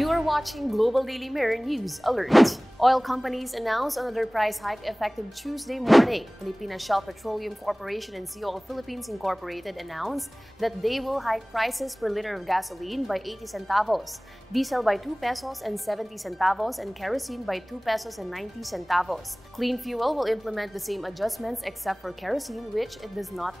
You are watching Global Daily Mirror News Alert. Oil companies announced another price hike effective Tuesday morning. Pilipinas Shell Petroleum Corporation and SeaOil Philippines Incorporated announced that they will hike prices per liter of gasoline by 80 centavos, diesel by 2 pesos and 70 centavos, and kerosene by 2 pesos and 90 centavos. Clean Fuel will implement the same adjustments except for kerosene, which it does not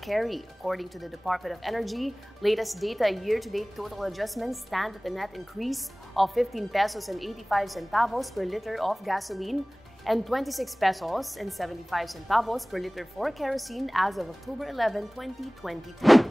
carry. According to the Department of Energy, latest data year-to-date total adjustments stand at a net increase of 15 pesos and 85 centavos per liter of gasoline and 26 pesos and 75 centavos per liter for kerosene as of October 11, 2022.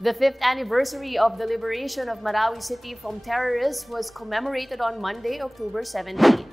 The fifth anniversary of the liberation of Marawi City from terrorists was commemorated on Monday, October 17.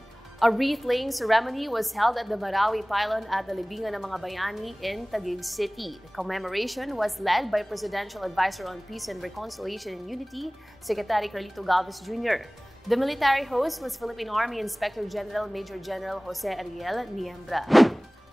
A wreath-laying ceremony was held at the Marawi Pylon at the Libingan ng mga Bayani in Taguig City. The commemoration was led by Presidential Advisor on Peace and Reconciliation and Unity, Secretary Carlito Galvez Jr. The military host was Philippine Army Inspector General Major General Jose Ariel Niembra.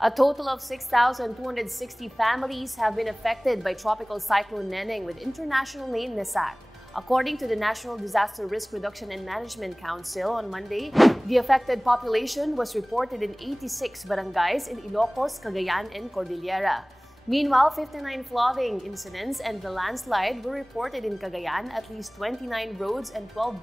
A total of 6,260 families have been affected by Tropical Cyclone Neneng with international name Nesat. According to the National Disaster Risk Reduction and Management Council on Monday, the affected population was reported in 86 barangays in Ilocos, Cagayan, and Cordillera. Meanwhile, 59 flooding incidents and the landslide were reported in Cagayan. At least 29 roads and 12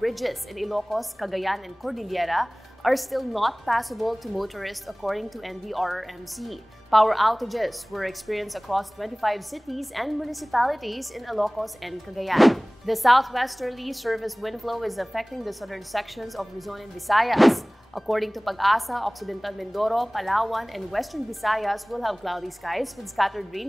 bridges in Ilocos, Cagayan, and Cordillera are still not passable to motorists according to NDRRMC. Power outages were experienced across 25 cities and municipalities in Ilocos and Cagayan. The southwesterly surface wind flow is affecting the southern sections of Luzon and Visayas. According to Pag-asa, Occidental Mindoro, Palawan, and Western Visayas will have cloudy skies with scattered rain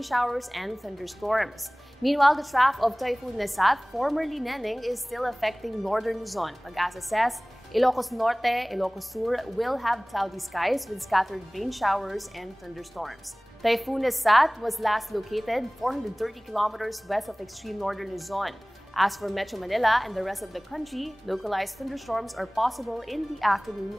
showers and thunderstorms. Meanwhile, the track of Typhoon Nesat, formerly Neneng, is still affecting northern Luzon. Pag-asa says Ilocos Norte, Ilocos Sur will have cloudy skies with scattered rain showers and thunderstorms. Typhoon Nesat was last located 430 kilometers west of extreme northern Luzon. As for Metro Manila and the rest of the country, localized thunderstorms are possible in the afternoon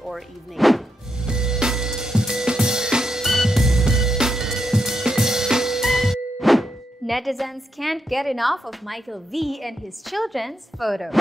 or evening. Netizens can't get enough of Michael V and his children's photo.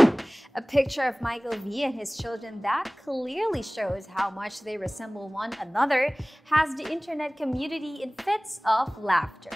A picture of Michael V and his children that clearly shows how much they resemble one another has the internet community in fits of laughter.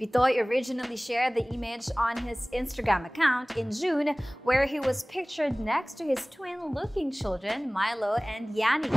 Bitoy originally shared the image on his Instagram account in June, where he was pictured next to his twin-looking children, Milo and Yanni.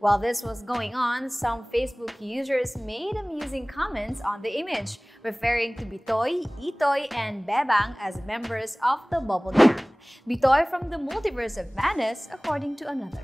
While this was going on, some Facebook users made amusing comments on the image, referring to Bitoy, Itoy, and Bebang as members of the Bubble Gang. Bitoy from the Multiverse of Madness, according to another.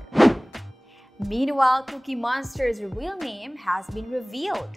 Meanwhile, Cookie Monster's real name has been revealed.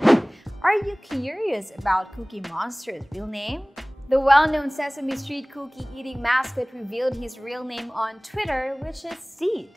Are you curious about Cookie Monster's real name? The well-known Sesame Street cookie-eating mascot revealed his real name on Twitter, which is Sid.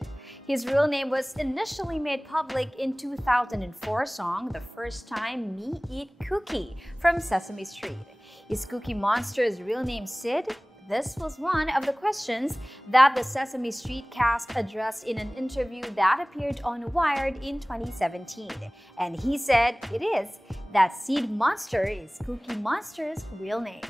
His real name was initially made public in 2004 song The First Time Me Eat Cookie from Sesame Street. Is Cookie Monster's real name Sid? This was one of the questions that the Sesame Street cast addressed in an interview that appeared on Wired in 2017. And he said it is that Sid Monster is Cookie Monster's real name.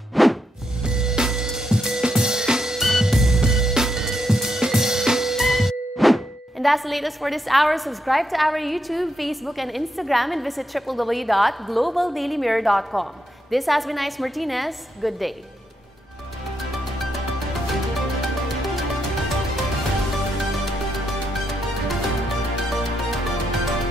And that's the latest for this hour. Subscribe to our YouTube, Facebook, and Instagram and visit www.globaldailymirror.com. This has been Ice Martinez. Good day.